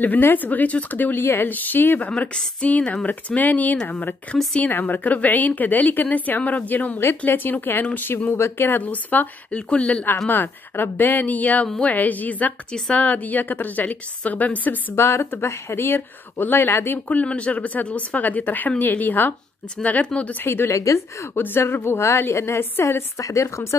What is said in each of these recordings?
البنات بغيتو تقضيو ليا على الشيب عمرك 60 عمرك 80 عمرك 50 عمرك 40 كذلك الناس عمرهم ديالهم غير 30 وكيعانوا من الشيب المبكر هاد الوصفة لكل الأعمار ربانية معجزة اقتصادية كترجع لك الزغبة مسبسبة رطبه حرير. والله العظيم كل من جربت هاد الوصفة غادي ترحمني عليها. نتمنى غير تنوضوا تحيدوا العجز وتجربوها لأنها سهلة التحضير في خمسة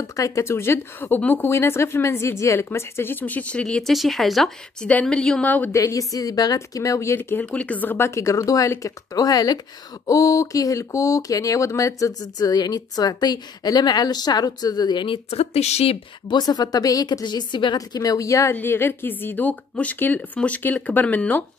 دقائق كتوجد وبمكونات غير في المنزل ديالك. ما تحتاجي تمشي تشري ليا حتى شي حاجة. ابتداء من اليوم ودعي عليا الصباغات الكيماوية اللي كيهلكوا لك الزغبة كيقردوها لك كيقطعوها لك وكيهلكوك. يعني عوض ما يعني تعطي لمعه على الشعر وت يعني تغطي الشيب بوصفات طبيعية. كتلجئي الصباغات الكيماوية اللي غير كيزيدوك. مشكل في مشكل كبر منه.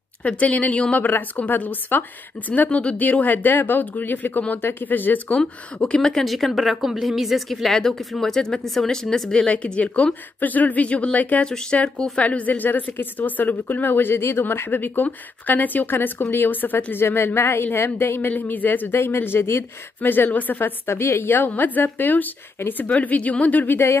فبالتالي أنا اليوم برعتكم بهذه الوصفة. نتمنى تنوضوا ديروها دابا وتقولوا لي في les commentaires كيفاش جاتكم. وكما كنجي كنبرعكم بالهميزات كيف العادة وكيف المعتاد ما تنساوناش الناس ب les likes ديالكم. فجروا الفيديو باللايكات واشتركوا وفعلوا زر الجرس لكي تتوصلوا بكل ما هو جديد. ومرحبا بكم في قناتي وقناتكم لي وصفات الجمال مع إلهام دائما الهميزات ودائما الجديد في مجال الوصفات الطبيعية. وما تزابيوش يعني تبعوا الفيديو منذ البداية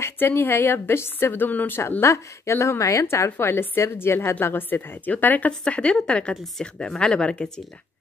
حتى النهاية باش تستافدوا منه إن شاء الله. يلا معايا نتعرفوا على السر ديال هاد la recette هادي. وطريقة التحضير طريقة الاستخدام. على بركة الله.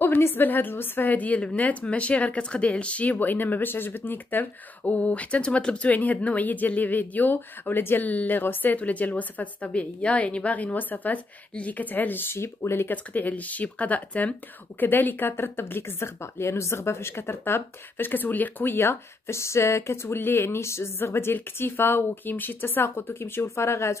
وبالنسبة لهاد الوصفة هذه البنات ماشي غير كتقضي على الشيب وإنما باش عجبتني كثر وحتى نتوما طلبتوا يعني هاد النوعية ديال les vidéos اولا ديال les recettes ولا ديال الوصفات الطبيعية يعني باغيين وصفات اللي كتعالج الشيب ولا اللي كتقضي على الشيب قضاء تام وكذلك ترطب لك الزغبة لأنه الزغبة فاش كترطب فاش كتولي قوية فاش كتولي يعني الزغبة ديال الكتيفة وكيمشي التساقط وكيمشيو الفراغات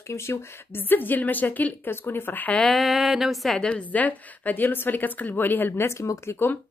وكيمشيو بزاف ديال المشاكل كتكوني فرحانة وسعيدة بزاف. فهذه الوصفة اللي كتقلبوا عليها البنات. كما قلت لكم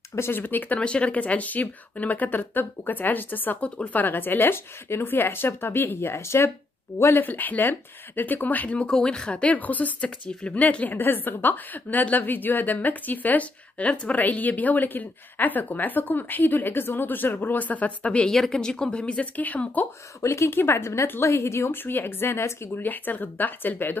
باش عجبتني أكثر ماشي غير كتعالج الشيب وإنما كترطب وكتعالج التساقط والفراغات. علاش؟ لأنه فيها أعشاب طبيعية أعشاب ولا في الأحلام درت لكم واحد المكون خطير بخصوص التكتيف. البنات اللي عندها الزغبة من هذا الفيديو هذا ما كتيفاش غير تبرعي ليا بها ولكن عافاكم عافاكم حيدوا العجز ونوضوا جربوا الوصفات الطبيعية. راه كنجيكم بهميزات كيحمقوا ولكن كاين بعض البنات الله يهديهم شوية عكزانات كيقولوا لي حتى الغدا حتى البعدو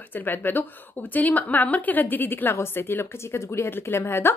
حتى البعد بعدو وبالتالي ما عمرك غديري ديك لا غوسيت. إلا بقيتي كتقولي هذا الكلام هذا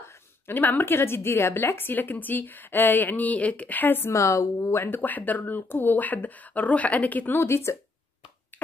يعني ما عمرك غادي ديريها. بالعكس إلا كنتي آه يعني حاسمة وعندك واحد القوة واحد الروح أنك تنوضي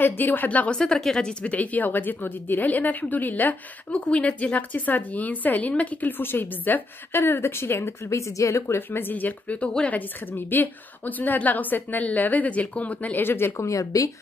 ديري واحد la recette راكي غادي تبدعي فيها وغادي تنوضي ديريها لأن الحمد لله المكونات ديالها اقتصاديين ساهلين ما كيكلفوا شي بزاف غير داكشي اللي عندك في البيت ديالك ولا في المنزل ديالك plutôt هو اللي غادي تخدمي به ونتمنى هاد la recette تنال الرضا ديالكم وتنال الإعجاب ديالكم يا ربي.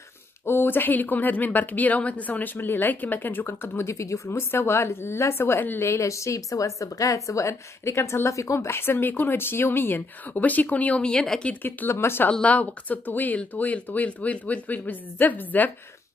وتحية لكم من هذا المنبر كبيرة وما تنساوناش من les likes كما كنجيو كنقدموا des vidéos في المستوى لا سواء للعلاج الشيب سواء الصبغات سواء اللي كنتهلا فيكم بأحسن ما يكون هادشي يوميا. وباش يكون يوميا أكيد كيطلب ما شاء الله وقت طويل طويل طويل طويل طويل, طويل بزاف بزاف.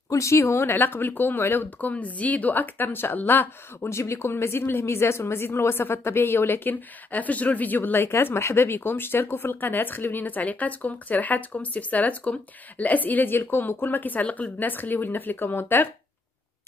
كلشي هون على قبلكم وعلى ودكم نزيدوا أكثر إن شاء الله ونجيب لكم المزيد من الهميزات والمزيد من الوصفات الطبيعية ولكن آه، فجروا الفيديو باللايكات. مرحبا بكم. اشتركوا في القناة خليو لنا تعليقاتكم اقتراحاتكم استفساراتكم الأسئلة ديالكم وكل ما كيتعلق البنات خليوه لنا في لي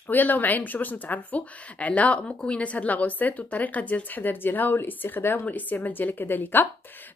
ويلا معايا نمشيو باش نتعرفوا على مكونات هاد la recette والطريقة ديال التحضير ديالها والاستخدام والاستعمال ديالها كذلك.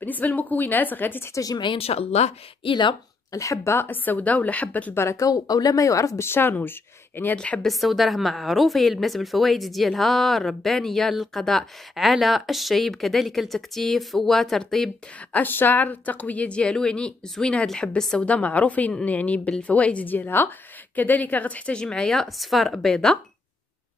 بالنسبة للمكونات غادي تحتاجي معايا إن شاء الله إلى الحبة السوداء ولا حبة البركة أو ما يعرف بالشانوج. يعني هاد الحبة السوداء راه معروفة هي بالنسبة بالفوائد ديالها الربانية للقضاء على الشيب كذلك التكتيف وترطيب الشعر التقوية ديالو يعني زوينة هاد الحبة السوداء معروفة يعني بالفوائد ديالها. كذلك غتحتاجي معايا صفار بيضة.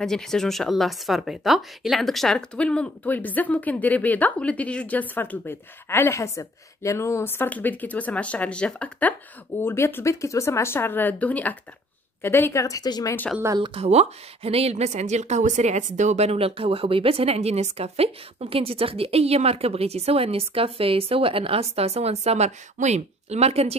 غادي نحتاجو إن شاء الله صفار بيضة. إلا عندك شعرك طويل مم... طويل بزاف ممكن ديري بيضة ولا ديري جوج ديال صفارة البيض. على حسب لأنه صفارة البيض كيتواسى مع الشعر الجاف أكثر والبيض البيض كيتواسى مع الشعر الدهني أكثر كذلك غتحتاجي معايا إن شاء الله القهوة. هنايا البنات عندي القهوة سريعة الذوبان ولا القهوة حبيبات. هنا عندي نسكافي ممكن تاخدي أي ماركة بغيتي سواء نسكافي سواء استا سواء سامر المهم الماركة انت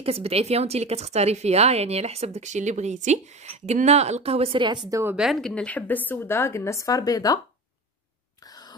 كتبدعي فيها وانت اللي كتختاري فيها يعني على حسب داكشي اللي بغيتي. قلنا القهوة سريعة الذوبان قلنا الحبة السوداء قلنا صفار بيضه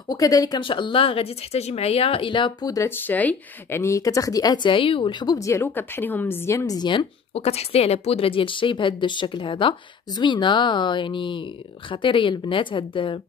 وكذلك إن شاء الله غادي تحتاجي معايا إلى بودرة الشاي. يعني كتاخدي آتاي والحبوب ديالو كطحنيهم مزيان مزيان وكتحصلي على بودرة ديال الشاي بهذا الشكل هذا. زوينة يعني خطيرة يا البنات هاد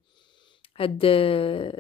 هاد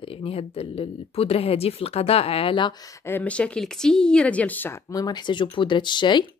يعني هاد البودرة هذه في القضاء على مشاكل كثيره ديال الشعر. المهم غنحتاجو بودرة الشاي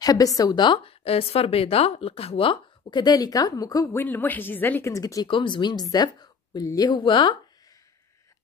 حبة السوداء صفر بيضاء القهوة وكذلك المكون المحجزه اللي كنت قلت لكم زوين بزاف واللي هو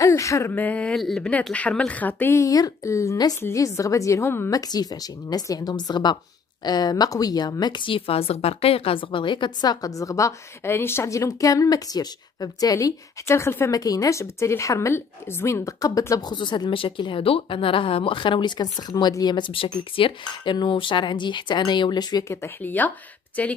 الحرمل البنات الحرمل خطير الناس اللي الزغبة ديالهم ما كتيفاش يعني الناس اللي عندهم الزغبه آه، مقوية مكتيفه زغبة رقيقة زغبة غير كتساقط زغبة يعني الشعر ديالهم كامل ما كثيرش فبالتالي حتى الخلفة ما كايناش بالتالي الحرمل زوين دقه بطله بخصوص هاد المشاكل هادو. أنا راه مؤخرا وليت كنستخدمو هاد الايامات بشكل كثير لأنه الشعر عندي حتى أنايا ولا شوية كيطيح ليا. بالتالي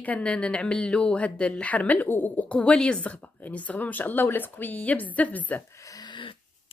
كنعمل له هاد الحرمل وقوه لي الزغبة. يعني الزغبة ما شاء الله ولات قوية بزاف بزاف.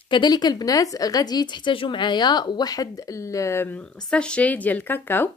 كذلك البنات غادي تحتاجوا معايا واحد ال sachet ديال الكاكاو.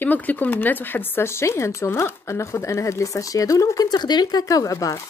كما قلت لكم البنات واحد ال sachet هانتوما ناخذ أنا هاد les sachets هادو ولا ممكن تاخدي غير الكاكاو عبار.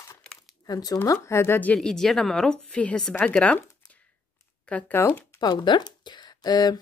هانتوما هذا ديال الايديال راه معروف فيه 7 غرام كاكاو powder آه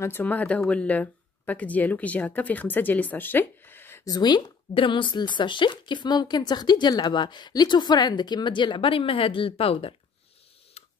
هانتوما هذا هو ال pack ديالو كيجي هكا فيه خمسة ديال les sachets. زوين درموس لل sachet كيف ما ممكن تاخدي ديال العبار. اللي توفر عندك إما ديال العبار إما هاد ال powder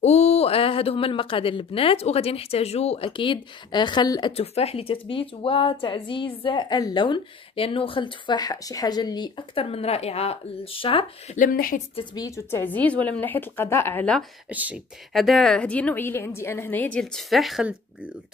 وهادو هما المقادير البنات. وغادي نحتاجو أكيد آه، خل التفاح لتثبيت وتعزيز اللون. لأنه خل التفاح شي حاجة اللي أكثر من رائعة للشعر لا من ناحية التثبيت والتعزيز ولا من ناحية القضاء على الشيء. هذا هذه النوعية اللي عندي أنا هنايا ديال التفاح. خل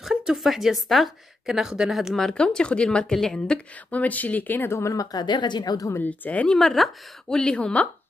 خل التفاح ديال ستاغ كناخذ أنا هاد الماركة وانت خدي الماركة اللي عندك. المهم هادشي اللي كاين هادو هما المقادير. غادي نعاودهم لثاني مرة. واللي هما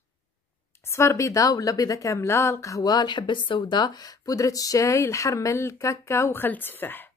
صفار بيضة ولا بيضة كاملة القهوة الحبة السوداء بودرة الشاي الحرمل الكاكاو وخل التفاح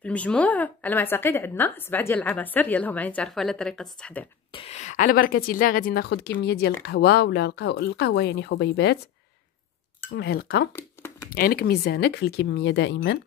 في المجموع على ما أعتقد عندنا سبعة ديال العناصر يلا معايا تعرفوا على طريقة التحضير. على بركة الله غادي ناخذ كمية ديال القهوة ولا القهوه, القهوة يعني حبيبات. معلقة. عينك ميزانك في الكمية دائما.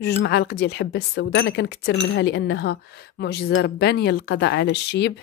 جوج معالق ديال الحبة السوداء. أنا كنكثر منها لأنها معجزة ربانية للقضاء على الشيب.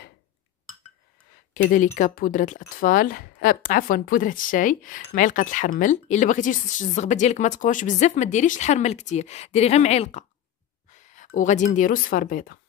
كذلك بودرة الأطفال آه عفوا بودرة الشاي معلقة الحرمل. إلا بغيتي الزغبة ديالك ما تقواش بزاف ما ديريش الحرمل كتير ديري غير معلقة. وغادي نديرو صفار بيضة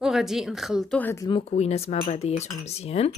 وغادي نخلطو هاد المكونات مع بعضياتهم مزيان.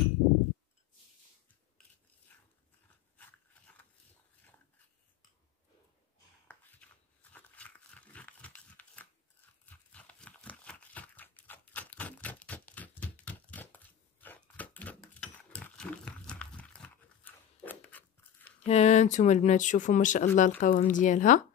ها نتوما البنات شوفوا ما شاء الله القوام ديالها.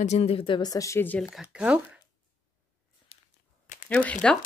غادي نضيف دابا sachet ديال الكاكاو. غير وحده.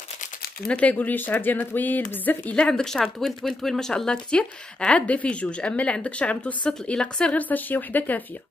البنات اللي يقولوا لي الشعر ديالنا طويل. بزاف إلا عندك شعر طويل طويل طويل ما شاء الله كثير عاد ضيفي جوج. أما إلا عندك شعر متوسط إلى قصير غير sachet وحده كافية.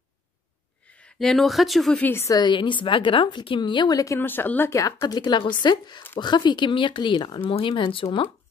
لأنه واخا تشوفوا فيه يعني 7 غرام في الكمية ولكن ما شاء الله كيعقد لك la recette واخا فيه كمية قليلة. المهم ها نتوما.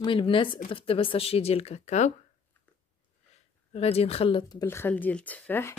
المهم البنات ضفت دابا ساشي ديال الكاكاو. غادي نخلط بالخل ديال التفاح.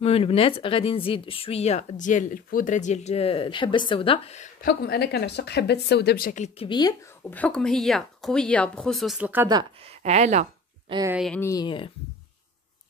المهم البنات غادي نزيد شوية ديال البودرة ديال الحبة السوداء. بحكم أنا كنعشق حبة السوداء بشكل كبير وبحكم هي قوية بخصوص القضاء على آه يعني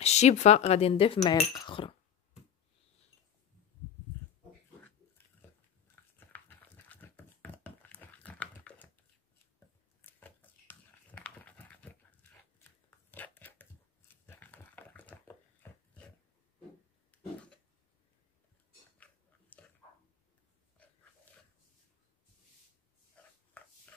الشيب فغادي نضيف معلقة أخرى.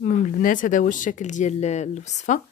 المهم البنات هذا هو الشكل ديال الوصفة.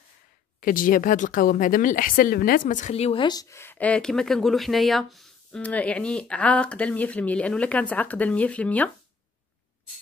كتجي بهذا القوام. هذا من الأحسن البنات ما تخليوهاش آه كما كنقولوا حنايا يعني عاقدة المية في المية. لأنه إلا كانت عاقدة المية في المية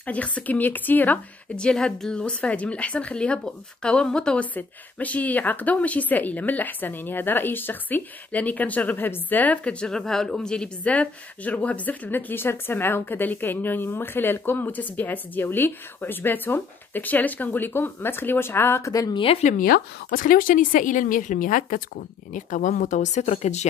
غادي خصك كمية كثيرة ديال هاد الوصفة هذه من الأحسن خليها في قوام متوسط ماشي عاقدة وماشي سائلة من الأحسن يعني. هذا رأيي الشخصي لأني كنجربها بزاف كتجربها الأم ديالي بزاف جربوها بزاف البنات اللي شاركتها معاهم كذلك يعني من خلالكم متتبعات ديالي وعجباتهم. داكشي علاش كنقول لكم ما تخليوهاش عاقدة في المية وما تخليوهاش ثاني سائلة في المية هكا تكون. يعني قوام متوسط راه كتجي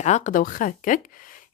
عاقدة واخا هكاك.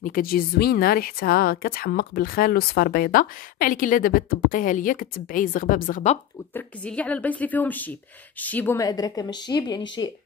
يعني كتجي زوينة ريحتها كتحمق بالخل وصفار بيضة. ما عليك إلا دابا تطبقيها ليا كتبعي زغبة بزغبة وتركزي ليا على البلايص اللي فيهم الشيب. الشيب وما أدراك ما الشيب يعني شيء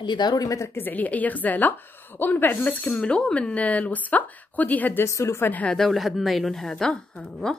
اللي ضروري ما تركز عليه أي غزالة. ومن بعد ما تكملوا من الوصفة خدي هاد السلوفان هذا ولا هاد النايلون هذا. ها هو.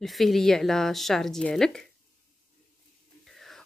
لفيه ليا على الشعر ديالك.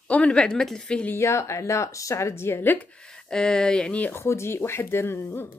ومن بعد ما تلفيه ليا على الشعر ديالك آه يعني خدي واحد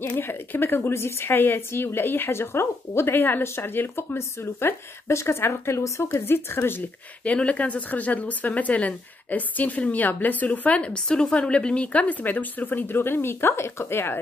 يعني كما كنقولوا زيفت حياتي ولا أي حاجة أخرى وضعيها على الشعر ديالك فوق من السلوفان باش كتعرقي الوصفة وكتزيد تخرج لك. لأنه إلا كانت تخرج هذه الوصفة مثلا 60% بلا سلوفان بالسلوفان ولا بالميكا الناس اللي عندهمش السلوفان يديروا غير الميكا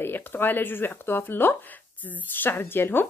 يقطعوها على جوج ويعقدوها في اللور الشعر ديالهم.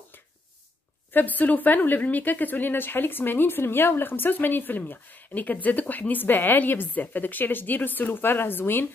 فبالسلوفان ولا بالميكا كتولي لنا شحال 80% ولا 85% يعني كتزادك واحد النسبة عالية بزاف. الشيء علاش ديروا السلوفان راه زوين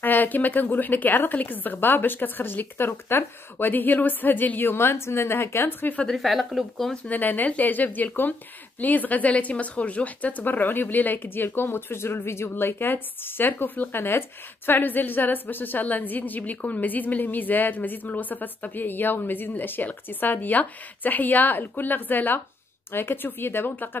آه كما كنقولوا حنا كيعرق لك الزغبة باش كتخرج لك أكثر وأكثر وهذه هي الوصفة ديال اليوم. نتمنى انها كانت خفيفة ظريفة على قلوبكم. نتمنى انها نالت الاعجاب ديالكم. please غزالاتي ما تخرجوا حتى تبرعوني ب les likes ديالكم وتفجروا الفيديو باللايكات. تشتركوا في القناة. تفعلوا زر الجرس باش إن شاء الله نزيد نجيب لكم المزيد من الهميزات المزيد من الوصفات الطبيعية والمزيد من الأشياء الاقتصادية. تحية لكل غزالة. آه، كتشوف فيا دابا ونتلاقى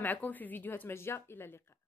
معكم في فيديوهات ماجية. إلى اللقاء.